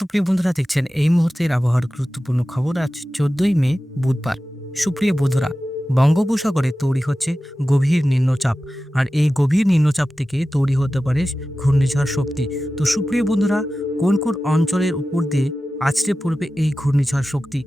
সুপ্রিয় বন্ধুরা, দেখছেন, এই মুহূর্তের আবহাওয়ার গুরুত্বপূর্ণ খবর আজ চোদ্দই মে, বুধবার। সুপ্রিয় বন্ধুরা, বঙ্গোপসাগরে তৈরি হচ্ছে গভীর নিম্নচাপ। আর এই গভীর নিম্নচাপ থেকে তৈরি হতে পারে ঘূর্ণিঝড় শক্তি। তো সুপ্রিয় বন্ধুরা, কোন কোন অঞ্চলের উপর দিয়ে আছড়ে পড়বে এই ঘূর্ণিঝড় শক্তি?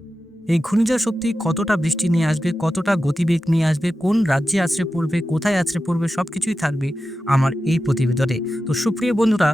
এই ঘূর্ণিঝড় শক্তি কতটা বৃষ্টি নিয়ে আসবে, কতটা গতিবেগ নিয়ে আসবে, কোন রাজ্যে আছড়ে পড়বে, কোথায় আছড়ে পড়বে সব কিছুই থাকবে আমার এই প্রতিবেদনে। তো সুপ্রিয় বন্ধুরা,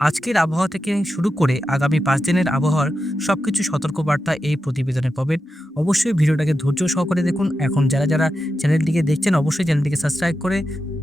আজকের আবহাওয়া থেকে শুরু করে আগামী পাঁচ দিনের আবহাওয়ার সব কিছু সতর্কবার্তা এই প্রতিবেদনে পাবেন। অবশ্যই ভিডিওটাকে ধৈর্য সহকারে দেখুন। এখন যারা যারা চ্যানেলটিকে দেখছেন, অবশ্যই চ্যানেলটিকে সাবস্ক্রাইব করে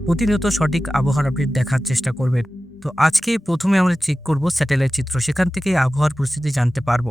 প্রতিনিয়ত সঠিক আবহাওয়ার আপডেট দেখার চেষ্টা করবেন। তো আজকে প্রথমে আমরা চেক করব স্যাটেলাইট চিত্র। সেখান থেকে আবহাওয়ার পরিস্থিতি জানতে পারব।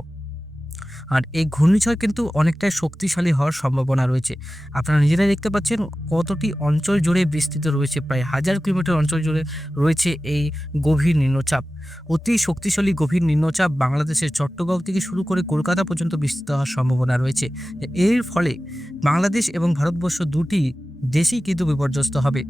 আর এই ঘূর্ণিঝড় কিন্তু অনেকটাই শক্তিশালী হওয়ার সম্ভাবনা রয়েছে। আপনারা নিজেরাই দেখতে পাচ্ছেন কতটি অঞ্চল জুড়ে বিস্তৃত রয়েছে, প্রায় হাজার কিলোমিটার অঞ্চল জুড়ে রয়েছে এই গভীর নিম্নচাপ। অতি শক্তিশালী গভীর নিম্নচাপ বাংলাদেশের চট্টগ্রাম থেকে শুরু করে কলকাতা পর্যন্ত বিস্তৃত হওয়ার সম্ভাবনা রয়েছে। এর ফলে বাংলাদেশ এবং ভারতবর্ষ দুটি দেশই কিন্তু বিপর্যস্ত হবে।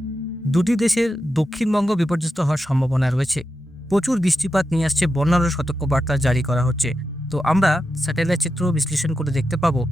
দুটি দেশের দক্ষিণবঙ্গ বিপর্যস্ত হওয়ার সম্ভাবনা রয়েছে। প্রচুর বৃষ্টিপাত নিয়ে আসছে বন্যারও সতর্কবার্তা জারি করা হচ্ছে। তো আমরা স্যাটেলাইট চিত্র বিশ্লেষণ করে দেখতে পাবো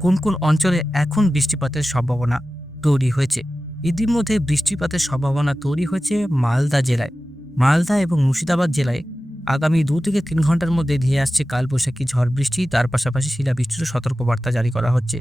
কোন কোন অঞ্চলে এখন বৃষ্টিপাতের সম্ভাবনা তৈরি হয়েছে। ইতিমধ্যে বৃষ্টিপাতের সম্ভাবনা তৈরি হয়েছে মালদা জেলায়। মালদা এবং মুর্শিদাবাদ জেলায় আগামী দু থেকে তিন ঘণ্টার মধ্যে ধেয়ে আসছে কালবৈশাখী ঝড় বৃষ্টি, তার পাশাপাশি শিলাবৃষ্টির সতর্কবার্তা জারি করা হচ্ছে।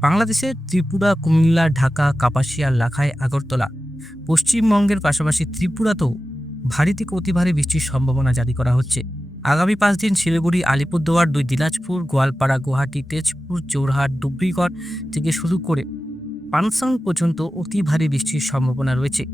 বাংলাদেশের ত্রিপুরা, কুমিল্লা, ঢাকা, কাপাসিয়া, লাখাই, আগরতলা পশ্চিমবঙ্গের পাশাপাশি ত্রিপুরাতেও ভারী থেকে অতি ভারী বৃষ্টির সম্ভাবনা জারি করা হচ্ছে। আগামী পাঁচ দিন শিলিগুড়ি, আলিপুরদুয়ার, দুই দিনাজপুর, গোয়ালপাড়া, গুয়াহাটি, তেজপুর জোরহাট ডুবরিগড় থেকে শুরু করে পানসাং পর্যন্ত অতি ভারী বৃষ্টির সম্ভাবনা রয়েছে।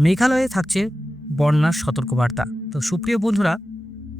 মেঘালয়ে থাকছে বন্যার সতর্কবার্তা। তো সুপ্রিয় বন্ধুরা,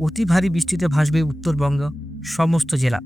অতি ভারী বৃষ্টিতে ভাসবে উত্তরবঙ্গ, সমস্ত জেলা।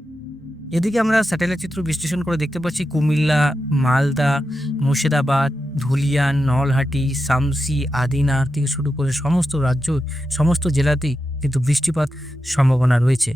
এদিকে আমরা স্যাটেলাইট চিত্র বিশ্লেষণ করে দেখতে পাচ্ছি কুমিল্লা, মালদা, মুর্শিদাবাদ, ধুলিয়ান, নলহাটি, সামসি, আদিনার থেকে শুরু করে সমস্ত রাজ্য, সমস্ত জেলাতেই কিন্তু বৃষ্টিপাত সম্ভাবনা রয়েছে।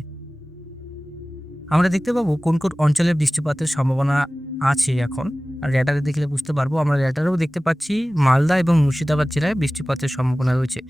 আমরা দেখতে পাবো কোন কোন অঞ্চলে বৃষ্টিপাতের সম্ভাবনা আছে এখন। আর র্যাডারে দেখলে বুঝতে পারব, আমরা র্যাডারেও দেখতে পাচ্ছি মালদা এবং মুর্শিদাবাদ জেলায় বৃষ্টিপাতের সম্ভাবনা রয়েছে।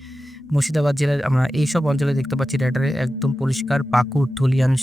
মুর্শিদাবাদ জেলায় আমরা এইসব অঞ্চলে দেখতে পাচ্ছি র্যাডারে একদম পরিষ্কার, পাকুড়, ধুলিয়ান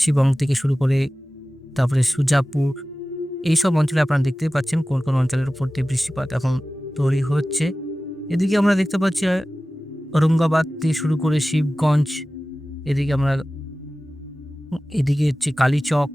শিবং থেকে শুরু করে তারপরে সুজাপুর, এইসব অঞ্চলে আপনারা দেখতে পাচ্ছেন কোন কোন অঞ্চলের উপর দিয়ে বৃষ্টিপাত এখন তৈরি হচ্ছে। এদিকে আমরা দেখতে পাচ্ছি ঔরঙ্গাবাদ থেকে শুরু করে শিবগঞ্জ, এদিকে আমরা, এদিকে হচ্ছে কালীচক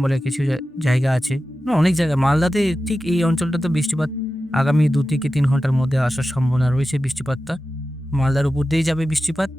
বলে কিছু জায়গা আছে। অনেক জায়গা, মালদাতে ঠিক এই অঞ্চলটাতে বৃষ্টিপাত আগামী দু থেকে তিন ঘণ্টার মধ্যে আসার সম্ভাবনা রয়েছে বৃষ্টিপাতটা। মালদার উপর দিয়েই যাবে বৃষ্টিপাত,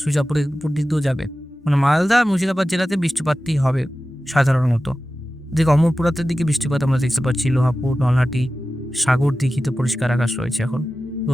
সুজাপুরের উপর দিয়েও যাবে। মানে মালদা মুর্শিদাবাদ জেলাতে বৃষ্টিপাতটি হবে সাধারণত। এদিকে অমরপুরাতের দিকে বৃষ্টিপাত আমরা দেখতে পাচ্ছি, লোহাপুর, নলহাটি, সাগর দিঘিতে পরিষ্কার আকাশ রয়েছে এখন।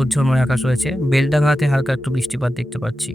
ঝলমলে আকাশ রয়েছে। বেলডাঙ্গাতে হালকা একটু বৃষ্টিপাত দেখতে পাচ্ছি।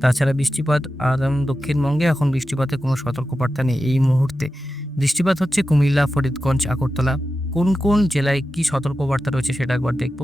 তাছাড়া বৃষ্টিপাত আগাম দক্ষিণবঙ্গে এখন বৃষ্টিপাতের কোনো সতর্কবার্তা নেই এই মুহূর্তে। বৃষ্টিপাত হচ্ছে কুমিল্লা, ফরিদগঞ্জ, আগরতলা। কোন কোন জেলায় কী সতর্কবার্তা রয়েছে সেটা একবার দেখব।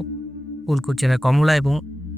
কোন জেলায় কমলা এবং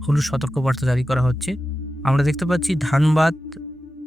হলুদ সতর্কবার্তা জারি করা হচ্ছে। আমরা দেখতে পাচ্ছি ধানবাদ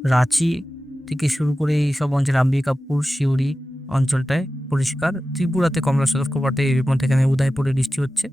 রাঁচি থেকে শুরু করে এই সব অঞ্চলে আম্বিকাপুর শিউরি অঞ্চলটায় পরিষ্কার। ত্রিপুরাতে কমলা সতর্কবার্তা এর মধ্যে এখানে উদয়পুরে বৃষ্টি হচ্ছে।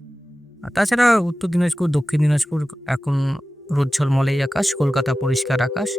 আর তাছাড়া উত্তর দিনাজপুর, দক্ষিণ দিনাজপুর, এখন রোদ ঝলমলেই আকাশ, কলকাতা পরিষ্কার আকাশ।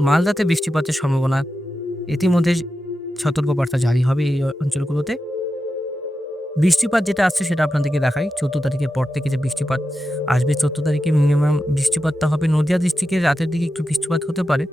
মালদাতে বৃষ্টিপাতের সম্ভাবনা ইতিমধ্যে সতর্কবার্তা জারি হবে এই অঞ্চলগুলোতে। বৃষ্টিপাত যেটা আসছে সেটা আপনাদেরকে দেখাই। চোদ্দ তারিখের পর থেকে যে বৃষ্টিপাত আসবে, চোদ্দ তারিখে মিনিমাম বৃষ্টিপাতটা হবে। নদিয়া ডিস্ট্রিক্টে রাতের দিকে একটু বৃষ্টিপাত হতে পারে।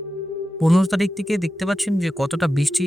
পনেরো তারিখ থেকে দেখতে পাচ্ছেন যে কতটা বৃষ্টি।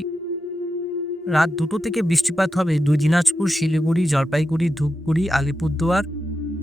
রাত দুটো থেকে বৃষ্টিপাত হবে। দুই দিনাজপুর, শিলিগুড়ি, জলপাইগুড়ি, ধূপগুড়ি, আলিপুরদুয়ার,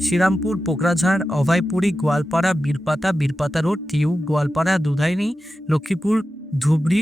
শ্রীরামপুর পোকরাঝাড় অভয়পুরি, গোয়ালপাড়া, বীরপাতা বীরপাতা রোড টিউ গোয়ালপাড়া, দুধাইনি, লক্ষ্মীপুর, ধুবড়ি,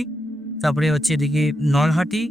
তারপরে হচ্ছে এদিকে নলহাটি,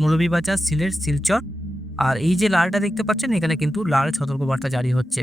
মৌলভীবাজার, সিলেট, শিলচর। আর এই যে লালটা দেখতে পাচ্ছেন, এখানে কিন্তু লাল সতর্কবার্তা জারি হচ্ছে।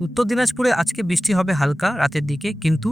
উত্তর দিনাজপুরে আজকে বৃষ্টি হবে হালকা রাতের দিকে, কিন্তু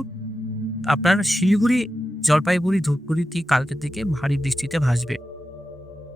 আপনার শিলিগুড়ি জলপাইগুড়ি ধূপগুড়ি থেকে কালকের দিকে ভারী বৃষ্টিতে ভাসবে।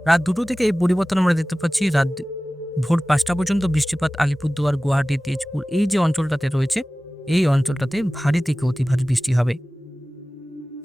রাত দুটো থেকে এই পরিবর্তন আমরা দেখতে পাচ্ছি, রাত ভোর পাঁচটা পর্যন্ত বৃষ্টিপাত আলিপুরদুয়ার, গুয়াহাটি, তেজপুর, এই যে অঞ্চলটাতে রয়েছে, এই অঞ্চলটাতে ভারী থেকে অতি ভারী বৃষ্টি হবে।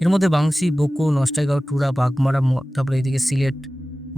এর মধ্যে বাংসি বকু নষ্টাইগাঁও টুরা, বাগমারা তারপরে এদিকে সিলেট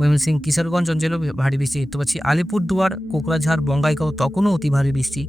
ময়মনসিংহ কিশোরগঞ্জ অঞ্চলেও ভারী বৃষ্টি দেখতে পাচ্ছি। আলিপুরদুয়ার কোকরাঝাড় বঙ্গাইগাঁও তখনও অতি ভারী বৃষ্টি।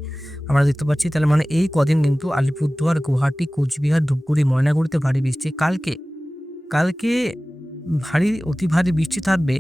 আমরা দেখতে পাচ্ছি তাহলে মানে এই কদিন কিন্তু আলিপুরদুয়ার, গুয়াহাটি, কোচবিহার, ধূপগুড়ি, ময়নাগুড়িতে ভারী বৃষ্টি। কালকে কালকে ভারী, অতি ভারী বৃষ্টি থাকবে।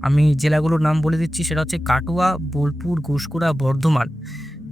আমি জেলাগুলোর নাম বলে দিচ্ছি, সেটা হচ্ছে কাটোয়া, বোলপুর, ঘুষকুড়া, বর্ধমান।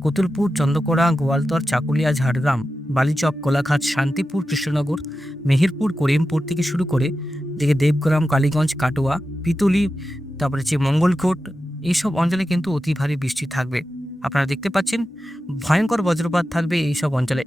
কতুলপুর, চন্দ্রকোড়া, গোয়ালতর, চাকুলিয়া, ঝাড়গ্রাম, বালিচক, কোলাঘাট, শান্তিপুর, কৃষ্ণনগর, মেহেরপুর, করিমপুর থেকে শুরু করে দিকে দেবগ্রাম, কালীগঞ্জ, কাটোয়া, পিতুলি, তারপরে হচ্ছে মঙ্গলকোট, এইসব অঞ্চলে কিন্তু অতি ভারী বৃষ্টি থাকবে। আপনারা দেখতে পাচ্ছেন, ভয়ঙ্কর বজ্রপাত থাকবে এইসব অঞ্চলে।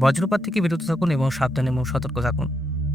বজ্রপাত থেকে বিরত থাকুন এবং সাবধান এবং সতর্ক থাকুন।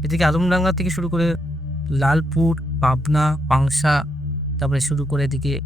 এদিকে আদমডাঙ্গা থেকে শুরু করে লালপুর, পাবনা, পাংশা, তারপরে শুরু করে এদিকে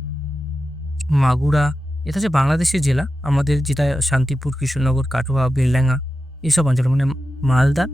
মাগুরা এটা হচ্ছে বাংলাদেশের জেলা, আমাদের যেটা শান্তিপুর, কৃষ্ণনগর, কাটোয়া, বেলডাঙ্গা, এসব অঞ্চল মানে মালদা,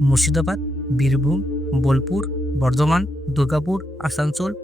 মুর্শিদাবাদ, বীরভূম, বোলপুর, বর্ধমান, দুর্গাপুর, আসানসোল,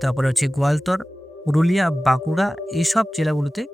তারপরে হচ্ছে গোয়ালতর, পুরুলিয়া, বাঁকুড়া এইসব জেলাগুলোতে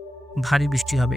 ভারী বৃষ্টি হবে।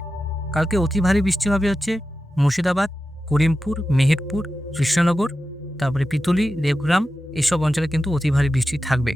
কালকে অতি ভারী বৃষ্টি হবে হচ্ছে মুর্শিদাবাদ, করিমপুর, মেহেরপুর, কৃষ্ণনগর, তারপরে পিতলি, দেবগ্রাম, এসব অঞ্চলে কিন্তু অতি ভারী বৃষ্টি থাকবে।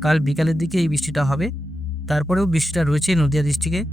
কাল বিকালের দিকে এই বৃষ্টিটা হবে। তারপরেও বৃষ্টিটা রয়েছে নদিয়া ডিস্ট্রিক্টে।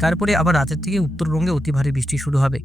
তারপরে আবার রাতের থেকে উত্তরবঙ্গে অতি ভারী বৃষ্টি শুরু হবে।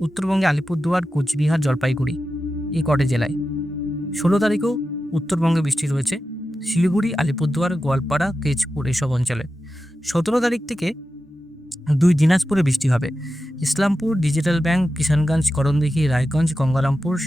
উত্তরবঙ্গে আলিপুরদুয়ার, কোচবিহার, জলপাইগুড়ি এই কটে জেলায়। ষোলো তারিখেও উত্তরবঙ্গে বৃষ্টি রয়েছে। শিলিগুড়ি, আলিপুরদুয়ার, গোয়ালপাড়া তেজপুর এসব অঞ্চলে। সতেরো তারিখ থেকে দুই দিনাজপুরে বৃষ্টি হবে। ইসলামপুর, ডিজিটাল ব্যাংক, কিষানগঞ্জ, করণদিঘি, রায়গঞ্জ, গঙ্গারামপুর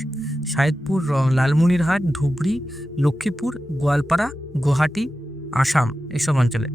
সাহেদপুর লালমনিরহাট, ধুবড়ি, লক্ষ্মীপুর, গোয়ালপাড়া, গুয়াহাটি আসাম এসব অঞ্চলে।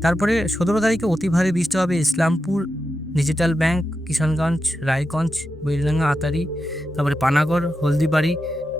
তারপরে সতেরো তারিখে অতি ভারী বৃষ্টি হবে ইসলামপুর, ডিজিটাল ব্যাংক, কিষানগঞ্জ, রায়গঞ্জ বেলডাঙ্গা আতারি, তারপরে পানাগড়, হলদিবাড়ি,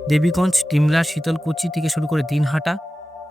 দেবীগঞ্জ টিমলা শীতলকুচি থেকে শুরু করে দিনহাটা,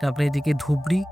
তারপরে এদিকে ধুবড়ি,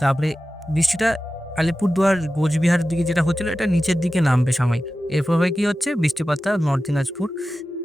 তারপরে বৃষ্টিটা আলিপুরদুয়ার, কোচবিহারের দিকে যেটা হচ্ছিল এটা নিচের দিকে নামবে সাময়িক। এর প্রভাবে কী হচ্ছে? বৃষ্টিপাতটা নর্থ দিনাজপুর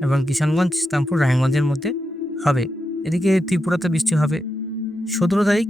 এবং কিষানগঞ্জ, ইসলামপুর, রায়গঞ্জের মধ্যে হবে। এদিকে ত্রিপুরাতে বৃষ্টি হবে। সতেরো তারিখ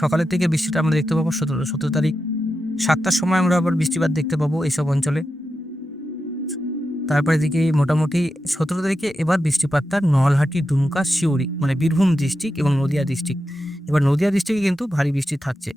সকালের থেকে বৃষ্টিটা আমরা দেখতে পাবো সতেরো সতেরো তারিখ। সাতটার সময় আমরা আবার বৃষ্টিপাত দেখতে পাবো এইসব অঞ্চলে। তারপরে এদিকে মোটামুটি সতেরো তারিখে এবার বৃষ্টিপাতটা নলহাটি, দুমকা শিউরি মানে বীরভূম ডিস্ট্রিক্ট এবং নদিয়া ডিস্ট্রিক্ট। এবার নদিয়া ডিস্ট্রিক্টে কিন্তু ভারী বৃষ্টি থাকছে।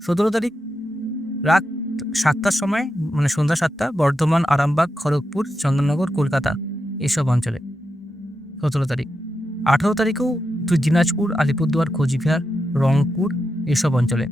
সতেরো তারিখ রাত সাতটার সময় মানে সন্ধ্যা সাতটা, বর্ধমান, আরামবাগ, খড়গপুর, চন্দননগর, কলকাতা এসব অঞ্চলে সতেরো তারিখ। আঠারো তারিখেও দিনাজপুর, আলিপুরদুয়ার, কোচবিহার, রংপুর এসব অঞ্চলে।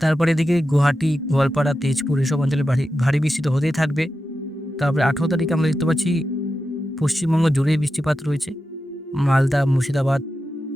তারপরে এদিকে গুয়াহাটি, গোয়ালপাড়া, তেজপুর এসব অঞ্চলে ভারী ভারী বৃষ্টি তো হতেই থাকবে। তারপরে আঠেরো তারিখে আমরা দেখতে পাচ্ছি পশ্চিমবঙ্গ জুড়ে বৃষ্টিপাত রয়েছে। মালদা, মুর্শিদাবাদ,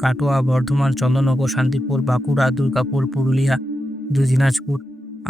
কাটোয়া, বর্ধমান চন্দননগর শান্তিপুর, বাঁকুড়া, দুর্গাপুর, পুরুলিয়া, দুই দিনাজপুর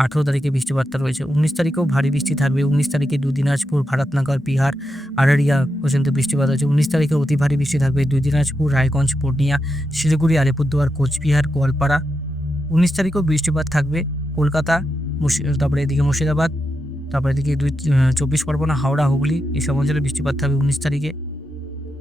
আঠেরো তারিখে বৃষ্টিপাতটা রয়েছে। উনিশ তারিখেও ভারী বৃষ্টি থাকবে। উনিশ তারিখে দুই দিনাজপুর, ভারতনগর, বিহার, আরারিয়া পর্যন্ত বৃষ্টিপাত আছে উনিশ তারিখে অতি ভারী বৃষ্টি থাকবে। দুই দিনাজপুর, রায়গঞ্জ, পূর্ণিয়া, শিলিগুড়ি, আলিপুরদুয়ার, কোচবিহার, গোয়ালপাড়া। উনিশ তারিখেও বৃষ্টিপাত থাকবে। কলকাতা তারপরে এদিকে মুর্শিদাবাদ, তারপরে এদিকে দুই চব্বিশ পরগনা, হাওড়া, হুগলি এইসব অঞ্চলে বৃষ্টিপাত থাকবে উনিশ তারিখে।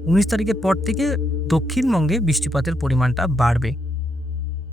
উনিশ তারিখের পর থেকে দক্ষিণবঙ্গে বৃষ্টিপাতের পরিমাণটা বাড়বে।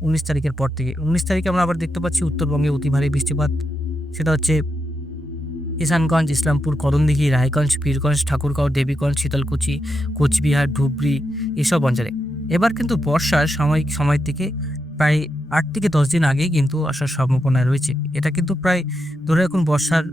উনিশ তারিখের পর থেকে। উনিশ তারিখে আমরা আবার দেখতে পাচ্ছি উত্তরবঙ্গে অতি ভারী বৃষ্টিপাত। সেটা হচ্ছে কিষানগঞ্জ, ইসলামপুর, করণদিঘি, রায়গঞ্জ, পীরগঞ্জ, ঠাকুরগাঁও, দেবীগঞ্জ, শীতলকুচি, কোচবিহার, ধুবড়ি এসব অঞ্চলে। এবার কিন্তু বর্ষার সাময়িক সময় থেকে প্রায় আট থেকে দশ দিন আগেই কিন্তু আসার সম্ভাবনা রয়েছে। এটা কিন্তু প্রায় ধরে রাখুন বর্ষার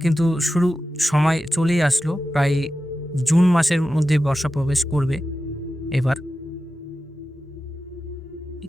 কিন্তু শুরু সময় চলেই আসলো। প্রায় জুন মাসের মধ্যে বর্ষা প্রবেশ করবে এবার।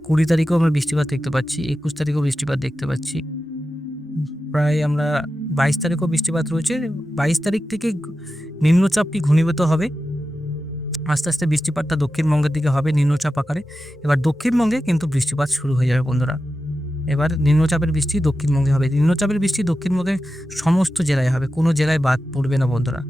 কুড়ি তারিখেও আমরা বৃষ্টিপাত দেখতে পাচ্ছি, একুশ তারিখেও বৃষ্টিপাত দেখতে পাচ্ছি। প্রায় আমরা বাইশ তারিখও বৃষ্টিপাত রয়েছে, বাইশ তারিখ থেকে নিম্নচাপটি ঘনীভূত হবে। আস্তে আস্তে বৃষ্টিপাতটা দক্ষিণবঙ্গের দিকে হবে নিম্নচাপ আকারে। এবার দক্ষিণবঙ্গে কিন্তু বৃষ্টিপাত শুরু হয়ে যাবে বন্ধুরা। এবার নিম্নচাপের বৃষ্টি দক্ষিণবঙ্গে হবে। নিম্নচাপের বৃষ্টি দক্ষিণবঙ্গে সমস্ত জেলায় হবে, কোনো জেলায় বাদ পড়বে না বন্ধুরা।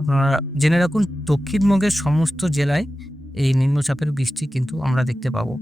আপনারা জেনে রাখুন, দক্ষিণবঙ্গের সমস্ত জেলায় এই নিম্নচাপের বৃষ্টি কিন্তু আমরা দেখতে পাবো।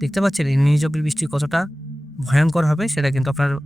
দেখতে পাচ্ছেন এই নিম্নচাপের বৃষ্টি কতটা ভয়ঙ্কর হবে সেটা কিন্তু আপনারা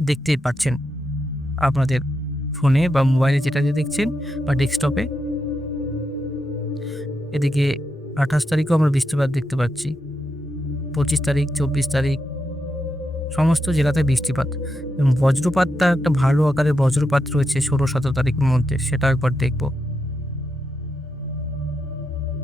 দেখতেই পাচ্ছেন। আপনাদের ফোনে বা মোবাইলে যেটা দিয়ে দেখছেন বা ডেস্কটপে। এদিকে আঠাশ তারিখও আমরা বৃষ্টিপাত দেখতে পাচ্ছি। পঁচিশ তারিখ, চব্বিশ তারিখ, সমস্ত জেলাতে বৃষ্টিপাত। এবং বজ্রপাতটা একটা ভালো আকারের বজ্রপাত রয়েছে ষোলো, সতেরো তারিখের মধ্যে, সেটা একবার দেখব।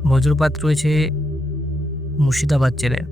বজ্রপাত রয়েছে মুর্শিদাবাদ জেলায়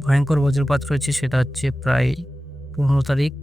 ভয়ঙ্কর বজ্রপাত রয়েছে সেটা হচ্ছে প্রায় পনেরো তারিখ।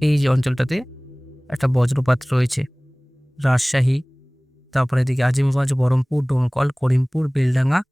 এই যে অঞ্চলটাতে একটা বজ্রপাত রয়েছে। রাজশাহী, তারপরে এদিকে আজিমগঞ্জ, বহরমপুর, ডোমকল, করিমপুর, বেলডাঙ্গা,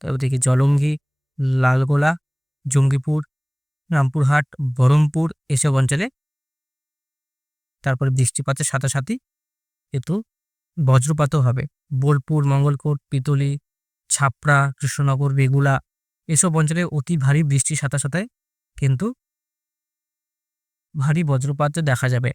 তারপর এদিকে জলঙ্গি, লালগোলা, জঙ্গিপুর, রামপুরহাট, বহরমপুর এসব অঞ্চলে তারপরে বৃষ্টিপাতের সাথে সাথেই কিন্তু বজ্রপাতও হবে। বোলপুর, মঙ্গলকোট, পিতলি ছাপড়া, কৃষ্ণনগর, বেগুলা এসব অঞ্চলে অতি ভারী বৃষ্টির সাথে সাথে কিন্তু ভারী বজ্রপাত দেখা যাবে।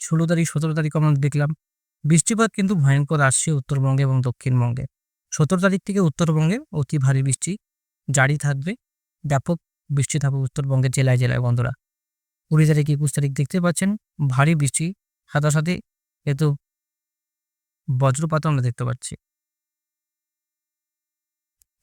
ষোলো তারিখ, সতেরো তারিখ আমরা দেখলাম, বৃষ্টিপাত কিন্তু ভয়ঙ্কর আসছে উত্তরবঙ্গে এবং দক্ষিণবঙ্গে। সতেরো তারিখ থেকে উত্তরবঙ্গে অতি ভারী বৃষ্টি জারি থাকবে, ব্যাপক বৃষ্টি থাকবে উত্তরবঙ্গের জেলায় জেলায় বন্ধুরা। কুড়ি তারিখ, একুশ তারিখ দেখতে পাচ্ছেন, ভারী বৃষ্টি সাথে সাথে কিন্তু বজ্রপাতও আমরা দেখতে পাচ্ছি।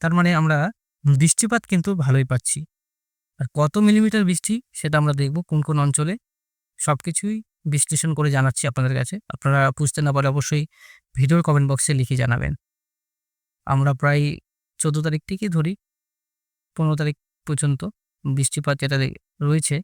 তার মানে আমরা বৃষ্টিপাত কিন্তু ভালোই পাচ্ছি। আর কত মিলিমিটার বৃষ্টি সেটা আমরা দেখব কোন কোন অঞ্চলে। সব কিছুই বিশ্লেষণ করে জানাচ্ছি আপনাদের কাছে। আপনারা বুঝতে না পারে অবশ্যই ভিডিওর কমেন্ট বক্সে লিখে জানাবেন। আমরা প্রায় চোদ্দ তারিখ থেকে ধরি, পনেরো তারিখ পর্যন্ত বৃষ্টিপাত যেটা রয়েছে,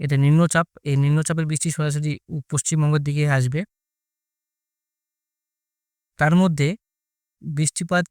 এটা নিম্নচাপ। এই নিম্নচাপের বৃষ্টি সরাসরি পশ্চিমবঙ্গের দিকে আসবে। তার মধ্যে বৃষ্টিপাত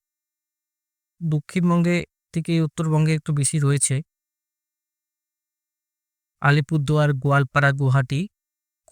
দক্ষিণবঙ্গে থেকে উত্তরবঙ্গে একটু বেশি রয়েছে। আলিপুরদুয়ার, গোয়ালপাড়া, গুয়াহাটি,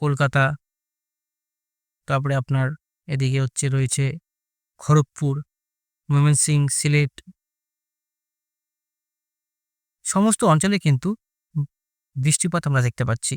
কলকাতা, তারপরে আপনার এদিকে হচ্ছে রয়েছে খড়গপুর, ময়মনসিং, সিলেট। সমস্ত অঞ্চলে কিন্তু বৃষ্টিপাত আমরা দেখতে পাচ্ছি।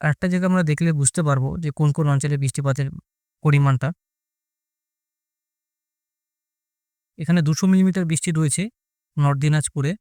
একটা জায়গা আমরা দেখলে বুঝতে পারব যে কোন কোন অঞ্চলে বৃষ্টিপাতের পরিমাণটা। এখানে দুশো মিলিমিটার বৃষ্টি রয়েছে নর্থ দিনাজপুরে।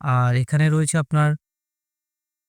আর এখানে রয়েছে আপনার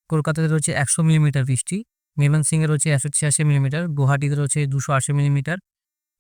কলকাতাতে রয়েছে একশো মিলিমিটার বৃষ্টি ময়মনসিংহে রয়েছে একশো ছিয়াশি মিলিমিটার, গুয়াহাটিতে রয়েছে দুশো আশি মিলিমিটার,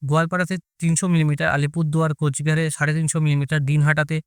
গোয়ালপাড়াতে তিনশো মিলিমিটার, আলিপুরদুয়ার, কোচবিহারে সাড়ে তিনশো মিলিমিটার, দিনহাটাতে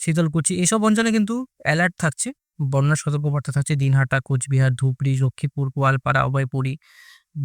শীতলকুচি, এসব অঞ্চলে কিন্তু অ্যালার্ট থাকছে বন্যার সতর্কবার্তা থাকছে দিনহাটা, কোচবিহার ধুবড়ি লক্ষ্মীপুর, গোয়ালপাড়া, অভয়পুরী,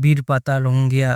বীরপাতা, রঙ্গিয়া,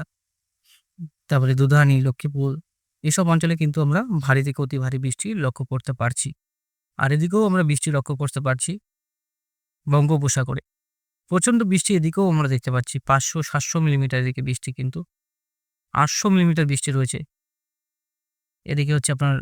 তারপরে দুধানি, লক্ষ্মীপুর এসব অঞ্চলে কিন্তু আমরা ভারী থেকে অতি ভারী বৃষ্টি লক্ষ্য করতে পারছি। আর এদিকেও আমরা বৃষ্টি লক্ষ্য করতে পারছি বঙ্গোপসাগরে। প্রচণ্ড বৃষ্টি এদিকেও আমরা দেখতে পাচ্ছি, পাঁচশো সাতশো মিলিমিটার এদিকে বৃষ্টি কিন্তু, আটশো মিলিমিটার বৃষ্টি রয়েছে। এদিকে হচ্ছে আপনার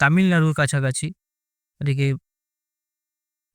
তামিলনাড়ুর কাছাকাছি, এদিকে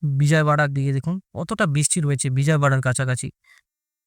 বিজয়বাড়ার দিকে দেখুন, কতটা বৃষ্টি রয়েছে বিজয়বাড়ার কাছাকাছি।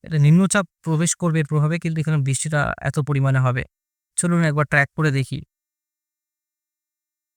এটা নিম্নচাপ প্রবেশ করবে প্রভাবে কিন্তু এখানে বৃষ্টিটা এত পরিমাণে হবে। চলুন একবার ট্র্যাক করে দেখি।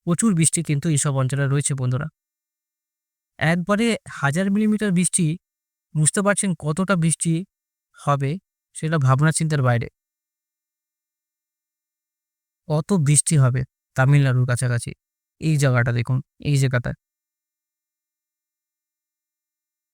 প্রচুর বৃষ্টি কিন্তু এইসব অঞ্চলে রয়েছে বন্ধুরা। একবারে হাজার মিলিমিটার বৃষ্টি, বুঝতে পারছেন কতটা বৃষ্টি হবে সেটা ভাবনা চিন্তার বাইরে। কত বৃষ্টি হবে তামিলনাড়ুর কাছাকাছি। এই জায়গাটা দেখুন, এই জায়গাটা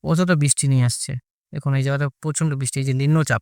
কতটা বৃষ্টি নিয়ে আসছে। দেখুন এই জায়গাটা প্রচণ্ড বৃষ্টি, এই যে নিম্নচাপ।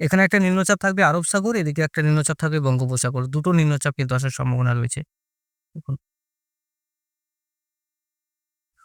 এখানে একটা নিম্নচাপ থাকবে আরব সাগর, এদিকে একটা নিম্নচাপ থাকবে বঙ্গোপসাগর। দুটো নিম্নচাপ কিন্তু আসার সম্ভাবনা রয়েছে।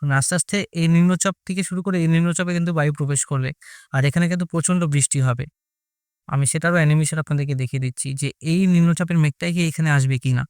আস্তে আস্তে এই নিম্নচাপ থেকে শুরু করে এই নিম্নচাপে কিন্তু বায়ু প্রবেশ করবে। আর এখানে কিন্তু প্রচণ্ড বৃষ্টি হবে। আমি সেটারও অ্যানিমেশন আপনাদেরকে দেখিয়ে দিচ্ছি যে এই নিম্নচাপের মেঘটাই কি এখানে আসবে কি না?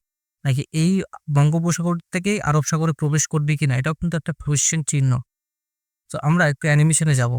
নাকি এই বঙ্গোপসাগর থেকে আরব সাগরে প্রবেশ করবে কি না? এটাও কিন্তু একটা কোয়েশ্চেন চিহ্ন। তো আমরা একটু অ্যানিমেশনে যাব।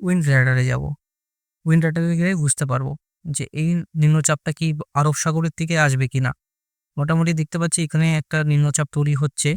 উইন্ড রাডারে যাব। উইন্ড রাডারে গেলে বুঝতে পারব যে এই নিম্নচাপটা কি আরব সাগরের থেকে আসবে কি না মোটামুটি দেখতে পাচ্ছি এখানে একটা নিম্নচাপ তৈরি হচ্ছে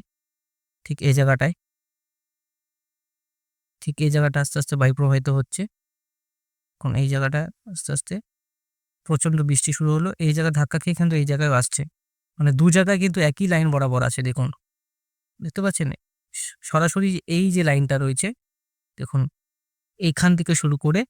ঠিক এই জায়গাটায়। ঠিক এই জায়গাটা আস্তে আস্তে বায়ু প্রবাহিত হচ্ছে। এখন এই জায়গাটা আস্তে আস্তে প্রচণ্ড বৃষ্টি শুরু হলো। এই জায়গায় ধাক্কা খেয়ে কিন্তু এই জায়গায় আসছে। মানে দু জায়গায় কিন্তু একই লাইন বরাবর আছে দেখুন। দেখতে পাচ্ছেন? সরাসরি এই যে লাইনটা রয়েছে, দেখুন, এইখান থেকে শুরু করে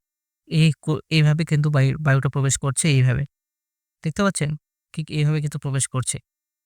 এই এইভাবে কিন্তু বায়ু, বায়ুটা প্রবেশ করছে এইভাবে। দেখতে পাচ্ছেন? ঠিক এইভাবে কিন্তু প্রবেশ করছে।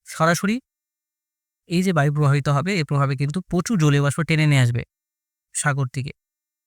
সরাসরি এই যে বায়ু প্রবাহিত হবে এই প্রভাবে কিন্তু প্রচুর জলীয় বাষ্প টেনে নিয়ে আসবে সাগর থেকে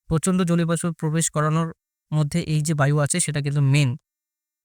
প্রচণ্ড জলীয় বাষ্প প্রবেশ করানোর মধ্যে এই যে বায়ু আছে, সেটা কিন্তু মেন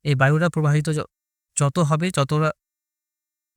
এই বায়ুটা প্রবাহিত যত হবে, যতটা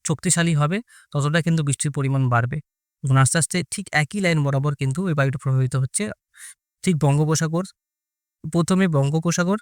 শক্তিশালী হবে, ততটা কিন্তু বৃষ্টির পরিমাণ বাড়বে। এবং আস্তে আস্তে ঠিক একই লাইন বরাবর কিন্তু এই বায়ুটা প্রভাবিত হচ্ছে। ঠিক বঙ্গোপসাগর প্রথমে বঙ্গোপসাগর,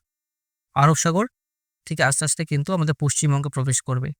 আরব সাগর, ঠিক আস্তে আস্তে কিন্তু আমাদের পশ্চিমবঙ্গে প্রবেশ করবে।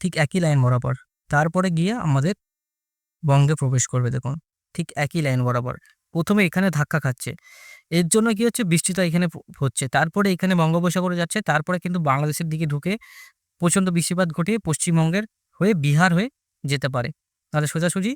ঠিক একই লাইন বরাবর। তারপরে গিয়ে আমাদের বঙ্গে প্রবেশ করবে, দেখুন। ঠিক একই লাইন বরাবর। প্রথমে এখানে ধাক্কা খাচ্ছে। এর জন্য কি হচ্ছে? বৃষ্টিটা এখানে হচ্ছে। তারপরে এখানে বঙ্গোপসাগরে যাচ্ছে। তারপরে কিন্তু বাংলাদেশের দিকে ঢুকে প্রচণ্ড বৃষ্টিপাত ঘটিয়ে পশ্চিমবঙ্গের হয়ে বিহার হয়ে যেতে পারে। তাহলে সোজাসুজি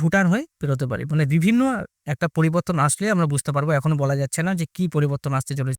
ভুটান হয়ে বেরোতে পারি। মানে বিভিন্ন একটা পরিবর্তন আসলে আমরা বুঝতে পারব। এখনও বলা যাচ্ছে না যে কি পরিবর্তন আসতে চলেছে।